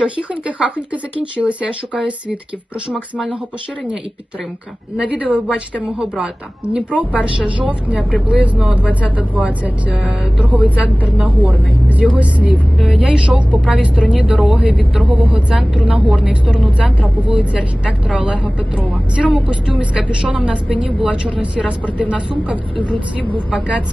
що, хіхоньки-хахоньки закінчилися. Я шукаю свідків. Прошу максимального поширення і підтримки. На відео ви бачите мого брата. Дніпро, 1 жовтня, приблизно 20.20, е, торговий центр Нагорний. З його слів, Е, я йшов по правій стороні дороги від торгового центру Нагорний в сторону центра по вулиці архітектора Олега Петрова. Сірому костюмі з капюшоном на спині була чорно-сіра спортивна сумка. В руці був пакет з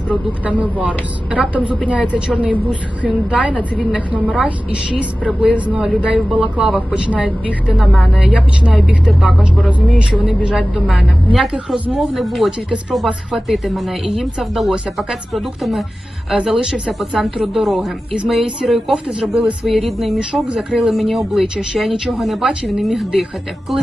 продуктами Варус. Раптом зупиняється чорний бус Hyundai на цивільних номерах, і шість приблизно людей в балаклавах починають бігти на мене. Я починаю бігти також, бо розумію, що вони біжать до мене. Ніяких розмов не було, тільки спроба схватити мене, і їм це вдалося. Пакет з продуктами е, залишився по центру дороги. Із моєї сірої кофти зробили своєрідний мішок, закрили мені обличчя, що я нічого не бачив і не міг дихати. Коли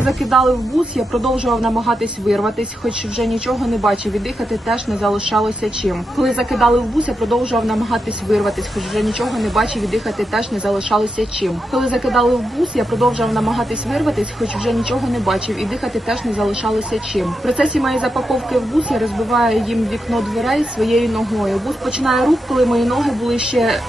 закидали в бус, я продовжував намагатись вирватись, хоч вже нічого не бачив, і дихати теж не залишалося чим. Коли закидали в бус, я продовжував намагатись вирватись, хоч вже нічого не бачив, і дихати теж не залишалося чим. Коли закидали в бус, я продовжував намагатись вирватись, хоч вже нічого не бачив, і дихати теж не залишалося чим. В процесі моєї запаковки в бус я розбиваю їм вікно дверей своєю ногою. Бус починає рух, коли мої ноги були ще е,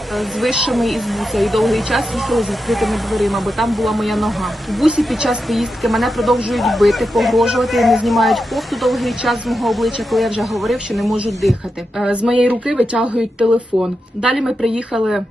з вищими із буса, і довгий час їхали з відкритими дверима, бо там була моя нога. В бусі під час поїздки мене продовжують бити, погрожувати не знімають кофту довгий час з мого обличчя, коли я вже говорив, що не можу дихати. Е, З моєї руки витягують телефон. Далі ми приїхали.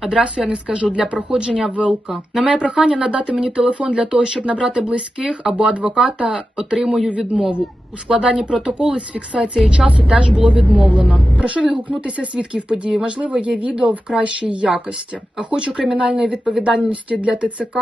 Адресу я не скажу для проходження ВЛК. На моє прохання надати мені телефон для того, щоб набрати близьких або адвоката, отримую відмову. У складанні протоколу з фіксації часу теж було відмовлено. Прошу відгукнутися свідків події. Можливо, є відео в кращій якості. Хочу кримінальної відповідальності для ТЦК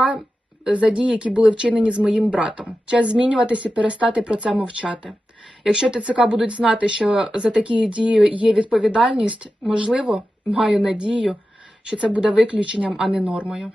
за дії, які були вчинені з моїм братом. Час змінюватись і перестати про це мовчати. Якщо ТЦК будуть знати, що за такі дії є відповідальність, можливо, маю надію, що це буде виключенням, а не нормою.